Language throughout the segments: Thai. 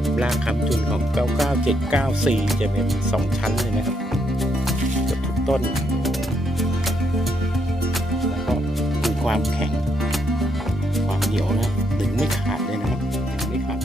บบรากคำจุนของ 99794 จะเป็น2ชั้นเลยนะครับเกือบทุกต้น แล้วก็มีความแข็ง ความเหนียวนะดึงไม่ขาดเลยนะครับดึงไม่ขาด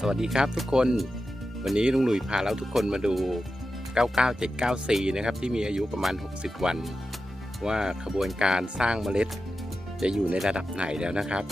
สวัสดีครับทุกคน วันนี้ลุงหลุยพาเราทุกคนมาดู 99794 นะครับ ที่มีอายุประมาณ 60 วัน ว่าขบวนการสร้างเมล็ดจะอยู่ในระดับไหนแล้วนะครับ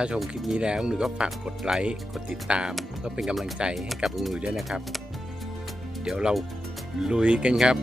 ถ้าชมคลิปนี้แล้วหนูก็ฝากกดไลค์กดติดตามเพื่อเป็นกำลังใจให้กับลุงหลุยด้วยนะครับ เดี๋ยวเราลุยกันครับ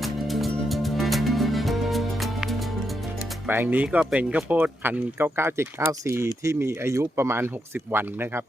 แปลงนี้ก็เป็นข้าวโพดพันเก้าเก้าเจ็ดเก้าสี่ที่มีอายุประมาณ60วันนะครับ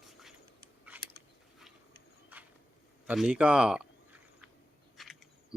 ตอนนี้ก็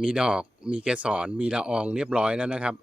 มีดอกมีเกสรมีละอองเรียบร้อยแล้วนะครับ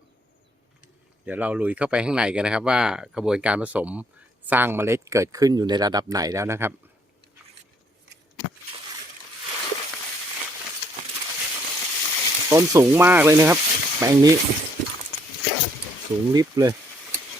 เดี๋ยวเราลุยเข้าไปข้างในกันนะครับ ว่าขบวนการผสม สร้างเมล็ดเกิดขึ้นอยู่ในระดับไหนแล้วนะครับ ต้นสูงมากเลยนะครับ แปลงนี้ สูงลิบเลย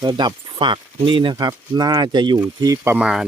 ระดับฝักนี่นะครับ น่าจะอยู่ที่ประมาณ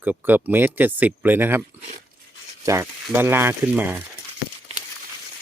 เกือบเกือบเมตรเจ็ดสิบเลยนะครับ จากด้านล่างขึ้นมา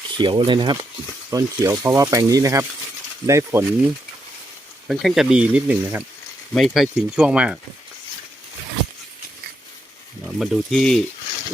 เขียวเลยนะครับ ต้นเขียวเพราะว่าแปลงนี้นะครับ ได้ผล ค่อนข้างจะดีนิดหนึ่งนะครับ ไม่ค่อยทิ้งช่วงมาก มาดูที่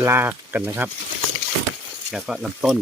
รากกันนะครับ แล้วก็ลำต้น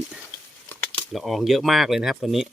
ละอองเยอะมากเลยนะครับตัวนี้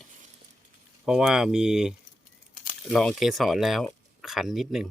เพราะว่ามีลองเกสรแล้วคันนิดหนึ่ง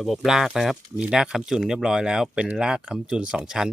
ระบบรากนะครับ มีรากค้ำจุนเรียบร้อยแล้ว เป็นรากค้ำจุนสองชั้น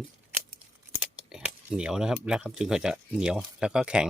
เหนียวนะครับรากค้ำจุนเขาจะเหนียวแล้วก็แข็ง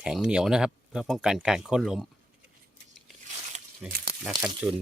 แข็งเหนียวนะครับ พื่อป้องกันการโค่นล้มนี่รากค้ำจุน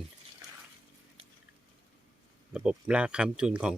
ระบบรากค้ำจุนของ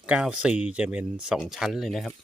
99794 จะเป็นสองชั้นเลยนะครับ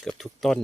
เกือบทุกต้น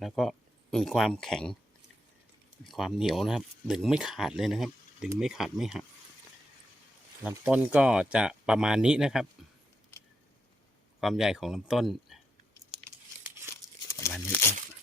แล้วก็มีความแข็ง ความเหนียวนะครับ ดึงไม่ขาดเลยนะครับ ดึงไม่ขาดไม่หักลำต้นก็จะประมาณนี้นะครับ ความใหญ่ของลำต้น ประมาณนี้ครับ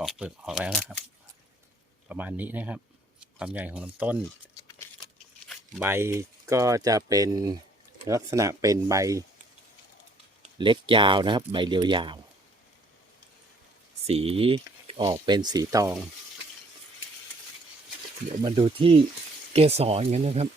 ปอกเปลือกออกแล้วนะครับ ประมาณนี้นะครับ ความใหญ่ของลำต้น ใบก็จะเป็นลักษณะเป็นใบเล็กยาวนะครับ ใบเดียวยาว สีออกเป็นสีตอง เดี๋ยวมาดูที่เกสรกันนะครับ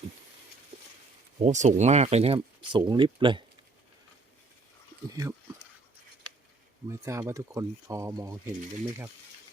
โหสูงมากเลยนะครับ สูงลิบเลยนี่ครับ ไม่ทราบว่าทุกคนพอมองเห็นกันไหมครับ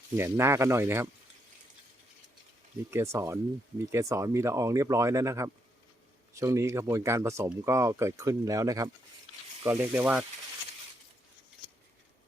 เหงียนหน้ากันหน่อยนะครับ มีเกสรมีเกสรมีละอองเรียบร้อยแล้วนะครับ ช่วงนี้กระบวนการผสมก็เกิดขึ้นแล้วนะครับ ก็เรียกได้ว่า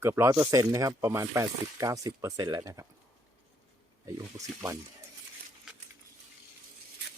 เกือบร้อยเปอร์เซ็นต์นะครับ ประมาณแปดสิบเก้าสิบเปอร์เซ็นต์แล้วนะครับ อายุหกสิบวัน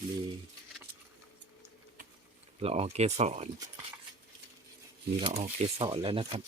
มีละอองเกสรมีละอองเกสรแล้วนะครับ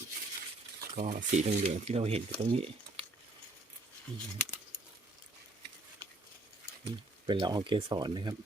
ก็สีเหลืองๆที่เราเห็นตรงนี้ เป็นละอองเกสรนะครับ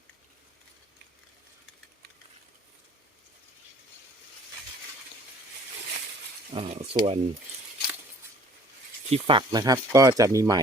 อ่าส่วนที่ฝักนะครับก็จะมีไหม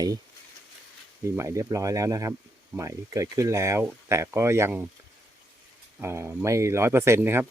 มีไหมเรียบร้อยแล้วนะครับ ไหมเกิดขึ้นแล้ว แต่ก็ยังอ่าไม่ร้อยเปอร์เซ็นต์นะครับ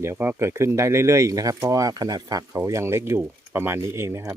เดี๋ยวก็เกิดขึ้นได้เรื่อยๆอีกนะครับ เพราะว่าขนาดฝักเขายังเล็กอยู่ประมาณนี้เองนะครับ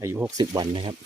อายุหกสิบวันนะครับ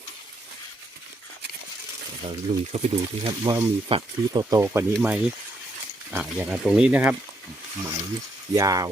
เราลุยเข้าไปดูที่ครับ ว่ามีฝักที่โตๆกว่านี้ไหมอ่าอย่างตรงนี้นะครับไหมยาว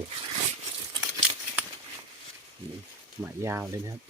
ไหมยาวเลยนะครับ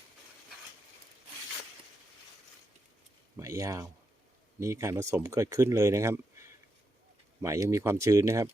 ไหมยาว นี่การผสมเกิดขึ้นเลยนะครับ ไหมยังมีความชื้นนะครับ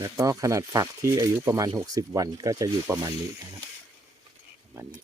แล้วก็ขนาดฝักที่อายุประมาณหกสิบวันก็จะอยู่ประมาณนี้นะครับประมาณนี้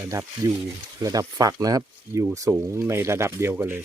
ระดับอยู่ระดับฝักนะครับ อยู่สูงในระดับเดียวกันเลย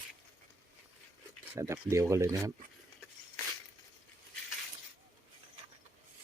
ระดับเดียวกันเลยนะครับ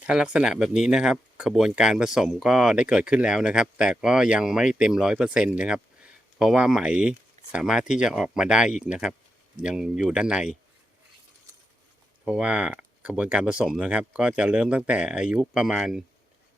ถ้าลักษณะแบบนี้นะครับ ขบวนการผสมก็ได้เกิดขึ้นแล้วนะครับ แต่ก็ยังไม่เต็มร้อยเปอร์เซ็นต์นะครับ เพราะว่าไหมสามารถที่จะออกมาได้อีกนะครับ ยังอยู่ด้านใน เพราะว่าขบวนการผสมนะครับ ก็จะเริ่มตั้งแต่อายุประมาณ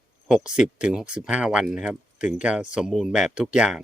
60ถึง65 วันนะครับ ถึงจะสมบูรณ์แบบทุกอย่าง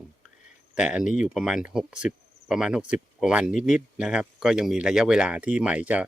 แต่อันนี้อยู่ประมาณ 60 ประมาณ 60 กว่าวันนิดๆนะครับ ก็ยังมีระยะเวลาที่ไหมจะ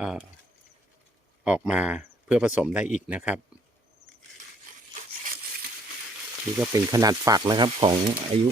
ออออกมาเพื่อผสมได้อีกนะครับ นี่ก็เป็นขนาดฝักนะครับของอายุ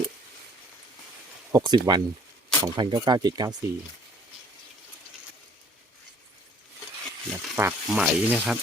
60 วันของพันเก้าเก้าเจ็ดเก้าสี่ ฝักไหมนะครับ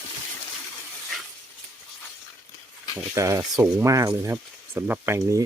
โอ้แต่สูงมากเลยครับสำหรับแปลงนี้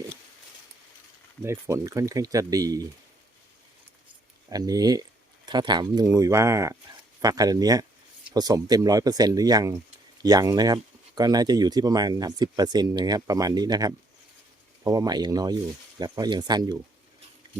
ได้ฝนค่อนข้างจะดี อันนี้ถ้าถามหนึ่งหนุ่ยว่าฝักขนาดเนี้ยผสมเต็มร้อยเปอร์เซ็นหรือยังยังนะครับ ก็น่าจะอยู่ที่ประมาณสิบเปอร์เซ็นต์นะครับ ประมาณนี้นะครับ เพราะว่าไหมยังน้อยอยู่ แล้วก็ยังสั้นอยู่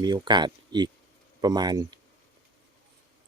มีโอกาสอีกประมาณ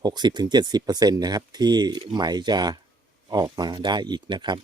หกสิบถึงเจ็ดสิบเปอร์เซ็นต์นะครับ ที่ไหมจะออกมาได้อีกนะครับ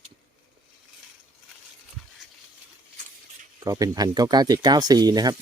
ก็เป็นพันเก้าเก้าเจ็ดเก้าซีนะครับ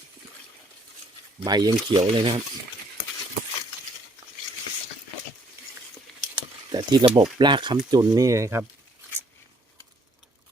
ใบยังเขียวเลยนะครับ แต่ที่ระบบรากค้ำจุนนี่นะครับ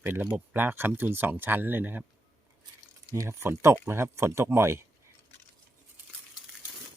เป็นระบบรากค้ำจุนสองชั้นเลยนะครับ นี่ครับฝนตกนะครับ ฝนตกบ่อย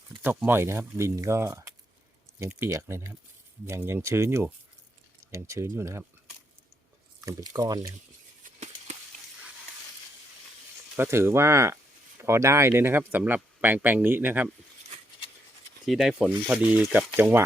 ฝนตกบ่อยนะครับ ดินก็ ยังเปียกเลยนะครับ ยังยังชื้นอยู่ ยังชื้นอยู่นะครับยังเป็นก้อนนะครับ ก็ถือว่าพอได้เลยนะครับสำหรับแปลงแปลงนี้นะครับ ที่ได้ฝนพอดีกับจังหวะ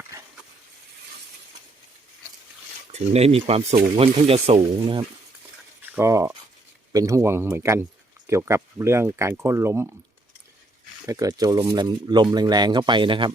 ถึงได้มีความสูงค่อนข้างจะสูงนะครับ ก็เป็นห่วงเหมือนกันเกี่ยวกับเรื่องการโค่นล้ม ถ้าเกิดเจลมลมแรงๆเข้าไปนะครับ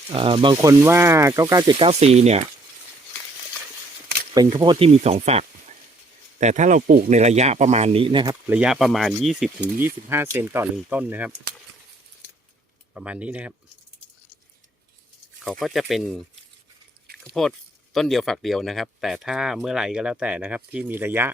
เอ่อ บางคนว่า 99794 เนี่ย เป็นข้าวโพดที่มีสองฝัก แต่ถ้าเราปลูกในระยะประมาณนี้นะครับ ระยะประมาณ 20ถึง25 เซนต่อหนึ่งต้นนะครับ ประมาณนี้นะครับ เขาก็จะเป็นข้าวโพดต้นเดียวฝักเดียวนะครับ แต่ถ้าเมื่อไหร่ก็แล้วแต่นะครับ ที่มีระยะ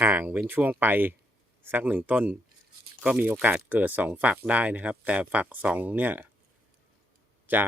ห่างเว้นช่วงไปสักหนึ่งต้น ก็มีโอกาสเกิดสองฝักได้นะครับ แต่ฝักสองเนี่ย จะ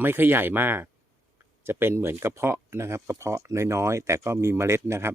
ไม่ขยายมาก จะเป็นเหมือนกระเพาะนะครับ กระเพาะน้อยๆ แต่ก็มีเมล็ดนะครับ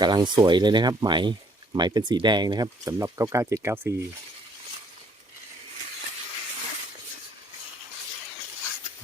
กำลังสวยเลยนะครับ ไหม ไหมเป็นสีแดงนะครับสำหรับ 99794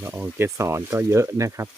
ละอองเกสรก็เยอะนะครับ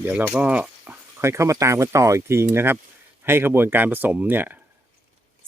เดี๋ยวเราก็ค่อยเข้ามาตามกันต่ออีกทีนะครับ ให้ขบวนการผสมเนี่ย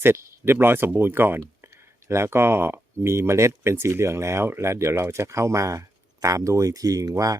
เสร็จเรียบร้อยสมบูรณ์ก่อน แล้วก็มีเมล็ดเป็นสีเหลืองแล้ว แล้วเดี๋ยวเราจะเข้ามาตามดูอีกทีว่า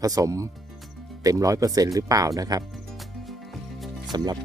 ผสมเต็มร้อยเปอร์เซ็นต์หรือเปล่านะครับสำหรับ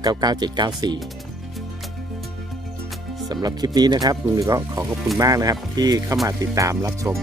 99794สำหรับคลิปนี้นะครับลุงหนุ่ยก็ขอขอบคุณมากนะครับ ที่เข้ามาติดตามรับชม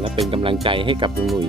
และเป็นกำลังใจให้กับลุงหนุ่ย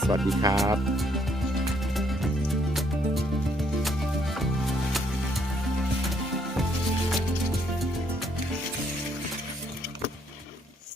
สวัสดีครับ